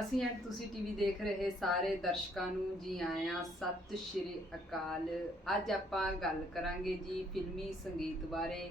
ਅਸੀਂ ਅੱਜ ਤੁਸੀਂ ਟੀਵੀ ਦੇਖ ਰਹੇ ਸਾਰੇ ਦਰਸ਼ਕਾਂ ਨੂੰ ਜੀ ਆਇਆਂ ਸਤਿ ਸ਼੍ਰੀ ਅਕਾਲ। ਅੱਜ ਆਪਾਂ ਗੱਲ ਕਰਾਂਗੇ ਜੀ ਫਿਲਮੀ ਸੰਗੀਤ ਬਾਰੇ।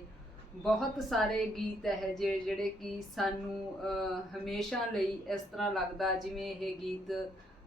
ਬਹੁਤ ਸਾਰੇ ਗੀਤ ਹੈ ਜਿਹੜੇ ਜਿਹੜੇ ਕਿ ਸਾਨੂੰ ਹਮੇਸ਼ਾ ਲਈ ਇਸ ਤਰ੍ਹਾਂ ਲੱਗਦਾ ਜਿਵੇਂ ਇਹ ਗੀਤ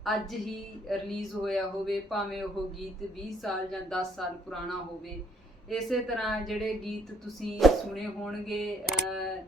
ਅੱਜ ਹੀ ਰਿਲੀਜ਼ ਹੋਇਆ ਹੋਵੇ ਭਾਵੇਂ ਉਹ ਗੀਤ 20 ਸਾਲ ਜਾਂ 10 ਸਾਲ ਪੁਰਾਣਾ ਹੋਵੇ। ਇਸੇ ਤਰ੍ਹਾਂ ਜਿਹੜੇ ਗੀਤ ਤੁਸੀਂ ਸੁਣੇ ਹੋਣਗੇ ਅਹ,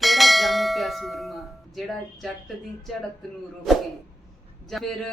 ਕਿਹੜਾ ਜੰਮ ਪਿਆ ਸੂਰਮਾ? ਜਿਹੜਾ ਜੱਟ ਦੀ ਝੜਤ ਨੂੰ ਰੋਕੇ ਜਾਂ ਫਿਰ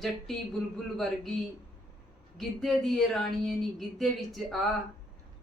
ਜੱਟੀ ਬੁਲਬੁਲ ਵਰਗੀ ਗਿੱਧੇ ਦੀ ਇਹ ਰਾਣੀਏ ਨੀ, ਗਿੱਧੇ ਵਿੱਚ ਆ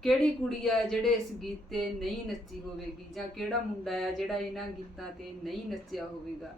ਕਿਹੜੀ ਕੁੜੀ ਆ ਜਿਹੜੇ ਇਸ ਗੀਤ ਤੇ ਨਹੀਂ ਨੱਚੀ ਹੋਵੇਗੀ ਜਾਂ ਕਿਹੜਾ ਮੁੰਡਾ ਆ ਜਿਹੜਾ ਇਹਨਾਂ ਗੀਤਾਂ ਤੇ ਨਹੀਂ ਨੱਚਿਆ ਹੋਵੇਗਾ?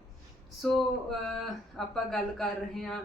ਸੋ ਆਪਾਂ ਗੱਲ ਕਰ ਰਹੇ ਹਾਂ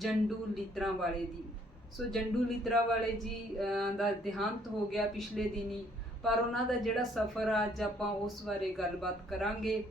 ਜੰਡੂ ਲੀਤਰਾਂ ਵਾਲੇ ਦੀ। ਸੋ ਜੰਡੂ ਲੀਤਰਾ ਵਾਲੇ ਜੀ ਦਾ ਦੇਹਾਂਤ ਹੋ ਗਿਆ ਪਿਛਲੇ ਦਿਨੀ। ਪਰ ਉਹਨਾਂ ਦਾ ਜਿਹੜਾ ਸਫ਼ਰ ਆ, ਅੱਜ ਆਪਾਂ ਉਸ ਬਾਰੇ ਗੱਲਬਾਤ ਕਰਾਂਗੇ।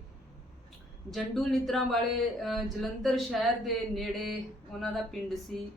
ਜੰਡੂ ਲਿਤਰਾਂ ਵਾਲੇ ਜਲੰਧਰ ਸ਼ਹਿਰ ਦੇ ਨੇੜੇ ਉਹਨਾਂ ਦਾ ਪਿੰਡ ਸੀ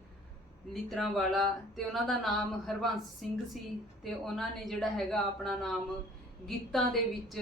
ਲਿਤਰਾਂ ਵਾਲਾ ਤੇ ਉਹਨਾਂ ਦਾ ਨਾਮ ਹਰਵੰਸ ਸਿੰਘ ਸੀ ਤੇ ਉਹਨਾਂ ਨੇ ਜਿਹੜਾ ਹੈਗਾ ਆਪਣਾ ਨਾਮ ਗੀਤਾਂ ਦੇ ਵਿੱਚ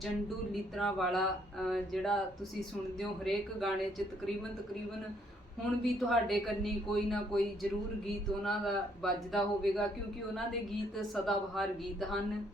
ਜੰਡੂ ਲਿਤਰਾਂ ਵਾਲਾ ਜਿਹੜਾ ਤੁਸੀਂ ਸੁਣਦੇ ਹੋ ਹਰੇਕ ਗਾਣੇ 'ਚ ਤਕਰੀਬਨ ਤਕਰੀਬਨ ਹੁਣ ਵੀ ਤੁਹਾਡੇ ਕੰਨੀ ਕੋਈ ਨਾ ਕੋਈ ਜ਼ਰੂਰ ਗੀਤ ਉਹਨਾਂ ਦਾ ਵੱਜਦਾ ਹੋਵੇਗਾ ਕਿਉਂਕਿ ਉਹਨਾਂ ਦੇ ਗੀਤ ਸਦਾਬਹਾਰ ਗੀਤ ਹਨ।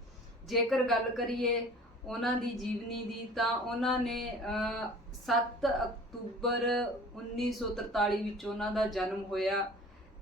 ਜੇਕਰ ਗੱਲ ਕਰੀਏ ਉਹਨਾਂ ਦੀ ਜੀਵਨੀ ਦੀ ਤਾਂ ਉਹਨਾਂ ਨੇ ਅਹ, 7 ਅਕਤੂਬਰ 1943 ਵਿੱਚ ਉਹਨਾਂ ਦਾ ਜਨਮ ਹੋਇਆ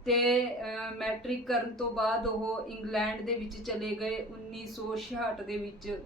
ਤੇ ਅਹ, ਮੈਟ੍ਰਿਕ ਕਰਨ ਤੋਂ ਬਾਅਦ ਉਹ ਇੰਗਲੈਂਡ ਦੇ ਵਿੱਚ ਚਲੇ ਗਏ 1966 ਦੇ ਵਿੱਚ।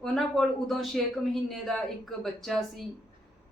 ਉਹਨਾਂ ਕੋਲ ਉਦੋਂ 6 ਮਹੀਨੇ ਦਾ ਇੱਕ ਬੱਚਾ ਸੀ।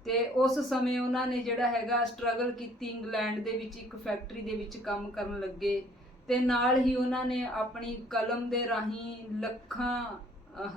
ਤੇ ਉਸ ਸਮੇਂ ਉਹਨਾਂ ਨੇ ਜਿਹੜਾ ਹੈਗਾ ਸਟਰਗਲ ਕੀਤੀ ਇੰਗਲੈਂਡ ਦੇ ਵਿੱਚ, ਇੱਕ ਫੈਕਟਰੀ ਦੇ ਵਿੱਚ ਕੰਮ ਕਰਨ ਲੱਗੇ ਤੇ ਨਾਲ ਹੀ ਉਹਨਾਂ ਨੇ ਆਪਣੀ ਕਲਮ ਦੇ ਰਾਹੀਂ ਲੱਖਾਂ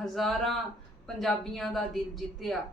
ਹਜ਼ਾਰਾਂ ਪੰਜਾਬੀਆਂ ਦਾ ਦਿਲ ਜਿੱਤਿਆ।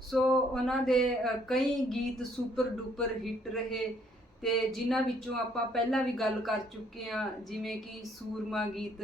ਸੋ ਉਹਨਾਂ ਦੇ ਕਈ ਗੀਤ ਸੁਪਰ ਡੂਪਰ ਹਿੱਟ ਰਹੇ ਤੇ ਜਿਨ੍ਹਾਂ ਵਿੱਚੋਂ ਆਪਾਂ ਪਹਿਲਾਂ ਵੀ ਗੱਲ ਕਰ ਚੁੱਕੇ ਹਾਂ, ਜਿਵੇਂ ਕਿ ਸੂਰਮਾ ਗੀਤ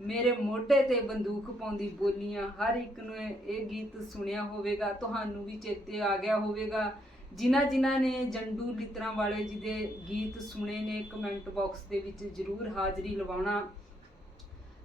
ਮੇਰੇ ਮੋਢੇ ਤੇ ਬੰਦੂਕ ਪਾਉਂਦੀ ਬੋਲੀਆਂ ਹਰ ਇੱਕ ਨੂੰ ਇਹ ਗੀਤ ਸੁਣਿਆ ਹੋਵੇਗਾ ਤੁਹਾਨੂੰ ਵੀ ਚੇਤੇ ਆ ਗਿਆ ਹੋਵੇਗਾ। ਜਿਨ੍ਹਾਂ ਜਿਨ੍ਹਾਂ ਨੇ ਜੰਡੂ ਲਿਤਰਾਂ ਵਾਲੇ ਜੀ ਦੇ ਗੀਤ ਸੁਣੇ ਨੇ ਕਮੈਂਟ ਬਾਕਸ ਦੇ ਵਿੱਚ ਜਰੂਰ ਹਾਜ਼ਰੀ ਲਵਾਉਣਾ।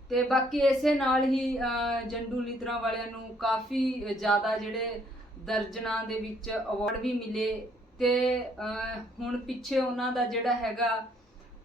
ਤੇ ਬਾਕੀ ਇਸੇ ਨਾਲ ਹੀ ਅਹ, ਜੰਡੂ ਲਿਤਰਾਂ ਵਾਲਿਆਂ ਨੂੰ ਕਾਫੀ ਜ਼ਿਆਦਾ ਜਿਹੜੇ ਦਰਜਨਾਂ ਦੇ ਵਿੱਚ ਅਵਾਰਡ ਵੀ ਮਿਲੇ। ਤੇ ਅਹ, ਹੁਣ ਪਿੱਛੇ ਉਹਨਾਂ ਦਾ ਜਿਹੜਾ ਹੈਗਾ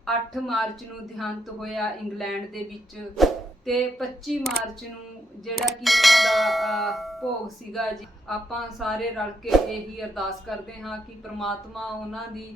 8 ਮਾਰਚ ਨੂੰ ਦੇਹਾਂਤ ਹੋਇਆ ਇੰਗਲੈਂਡ ਦੇ ਵਿੱਚ ਤੇ 25 ਮਾਰਚ ਨੂੰ ਜਿਹੜਾ ਕਿ ਉਹਨਾਂ ਦਾ ਭੋਗ ਸੀਗਾ ਜੀ, ਆਪਾਂ ਸਾਰੇ ਰਲ ਕੇ ਇਹੀ ਅਰਦਾਸ ਕਰਦੇ ਹਾਂ ਕਿ ਪ੍ਰਮਾਤਮਾ ਉਹਨਾਂ ਦੀ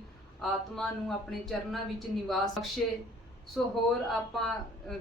ਆਤਮਾ ਨੂੰ ਆਪਣੇ ਚਰਨਾਂ ਵਿੱਚ ਨਿਵਾਸ ਬਖਸ਼ੇ। ਸੋ ਹੋਰ ਆਪਾਂ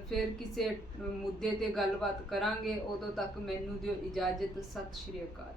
ਫਿਰ ਕਿਸੇ ਮੁੱਦੇ ਤੇ ਗੱਲਬਾਤ ਕਰਾਂਗੇ। ਉਦੋਂ ਤੱਕ ਮੈਨੂੰ ਦਿਓ ਇਜਾਜ਼ਤ। ਸਤਿ ਸ਼੍ਰੀ ਅਕਾਲ।